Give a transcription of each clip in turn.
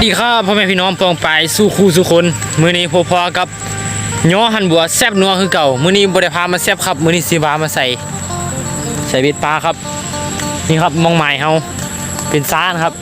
สดีครับพ่อแม่พี่น้องปองไปสู้คู่สู้คนมื้อนี้พอพอกับย้อหันบัวแซบนัวคือเก่ามื้อนี้บ่ได้พามาแซบครับมื้อนี้สิพามาใส่ใส่เบ็ดปลาครับ นี่ครับมองหมายเฮาเป็นซ่านครับ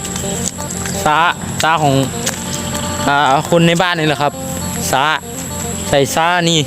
ซ่าซ่าของอ่าคนในบ้านนี่แหละครับซ่าใส่ซ่านี่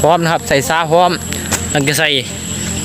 พร้อมนะครับ ใส่ซ่าพร้อมแล้วก็ใส่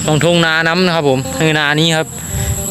ลงทงนาน้ำนะครับ ผมคือนานี้ครับ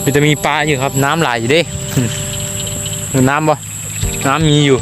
มันจะมีปลาอยู่ครับ น้ำไหลอยู่ด้เห็นน้ำปะ น้ำมีอยู่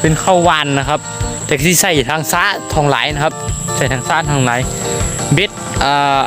เป็นข้าววานนะครับแต่ที่ใส่ทางซ้าทองไหลนะครับ ใส่ทางซ้าทองไหลเบ็ดอ่า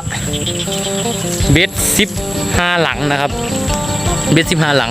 เบ็ดสิบห้าหลังนะครับ เบ็ดสิบห้าหลัง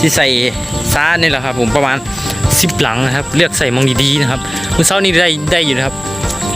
ที่ใส่ซ้านี่แหละครับ ผมประมาณสิบหลังนะครับ เลือกใส่มองดีๆนะครับมือเช้านี้ได้ได้อยู่นะครับ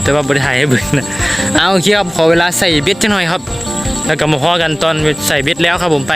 แต่ว่าบริหายให้เบิ่งนะเอาโอเคครับขอเวลาใส่เบ็ดจังหน่อยครับ แล้วก็มาพอกันตอนใส่เบ็ดแล้วครับผมไป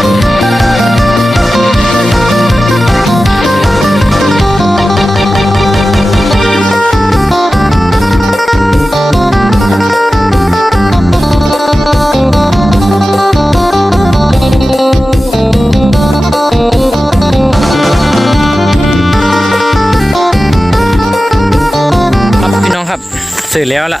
ครับเสร็จแล้วละ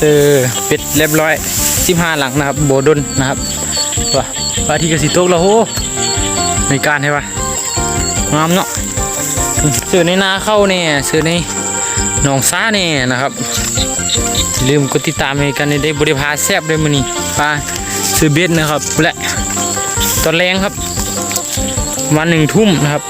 เออเป็ดเรียบร้อย15หลังนะครับโบดนนะครับว่าว่าที่กสิตกแล้วโหในการใช่ปะงามเนาะเสือในนาเข้าเนี่ยเสือในหนองซ่าเนี่ยนะครับลืมกดติดตามให้กันในได้บริพาแซบด้วยมันนี่ปลาซื้อเบ็ดนะครับและตอนแรงครับประมาหนึ่งทุ่มนะครับ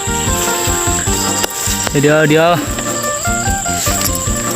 เดี๋ยวเดี๋ยว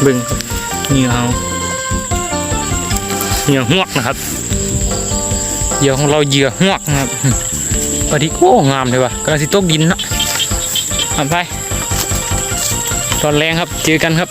บึง เหยื่อเอาเหยื่อหวกนะครับเหยื่อของเราเหยื่อหวกนะครับปลาที่โอ้งามเลยว่ะกำลังสิตกดินเนาะทำไป ตอนแรงครับเจอกันครับ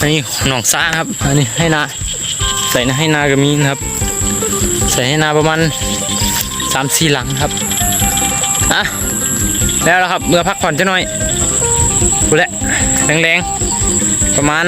อันนี้หนองซ่าครับ อันนี้ให้นา ใส่นะให้นาก็มีนะครับ ใส่ให้นาประมาณสามสี่หลังครับอะแล้วแล้วครับเมื่อพักผ่อนจะหน่อย ดูแหละแรงๆ ประมาณ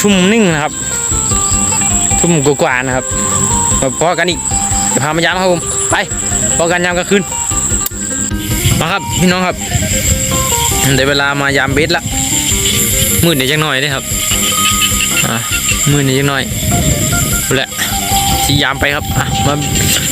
ทุ่มหนึ่งนะครับ ทุ่มกว่าๆนะครับมาพอกันอีกเดี๋ยวพามายามครับผมไปพอกันยามกลางคืนมาครับพี่น้องครับได้เวลามายามเบสละมืดเดี๋ยวจังหน่อยเด้ครับอะมืดเดี๋ยวจังหน่อยเอาละสี่ยามไปครับอะมา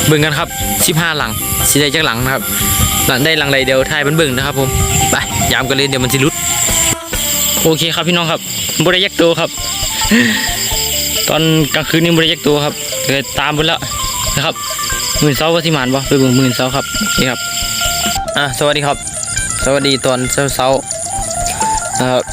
เบิ่งกันครับสิบห้าหลังสีได้จักหลังนะครับ ได้หลังใดเดียวทายมันเบิ่งนะครับ ผมไปยามกันเลยเดี๋ยวมันจะรุดโอเคครับพี่น้องครับบริยักตัวครับ ตอนกลางคืนนี้บริยักตัวครับเลยตามไปแล้วนะครับหมื่นเสาก็ที่หมานบ่ไปเบิ่งหมื่นเสาครับนี่ครับอะสวัสดีครับ สวัสดีตอนเช้าเช้านะครับ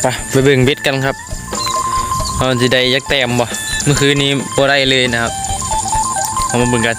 ไปไปเบิ่งเบ็ดกันครับเราจะได้ยักแต้มบ่เมื่อคืนนี้บ่ได้เลยนะครับเอามาเบิ่งกัน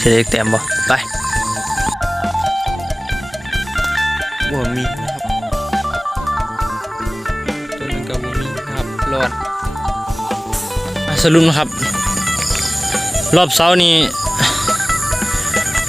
จะได้ยักแต้มบ่ไป ว่มีนะครับตัวนึงก็บ่มีนะครับรอดสรุปนะครับ รอบเช้านี่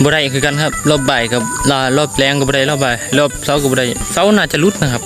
บได้คือกันครับรอบบ่ายกับลารอบแรงก็บ่ได้รอบบ่ายรอบเช้าก็บ่ได้เช้าน่าจะรุดนะครับ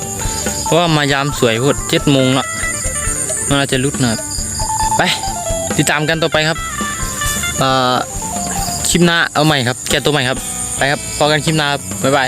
เพราะว่ามายามสวยพดเจ็ดโมงละมัน่าจะรุดนะครับไปติดตามกันต่อไปครับคลิปหน้าเอาใหม่ครับ แกตัวใหม่ครับ ไปครับพอกันคลิปหน้าครับบ๊ายบาย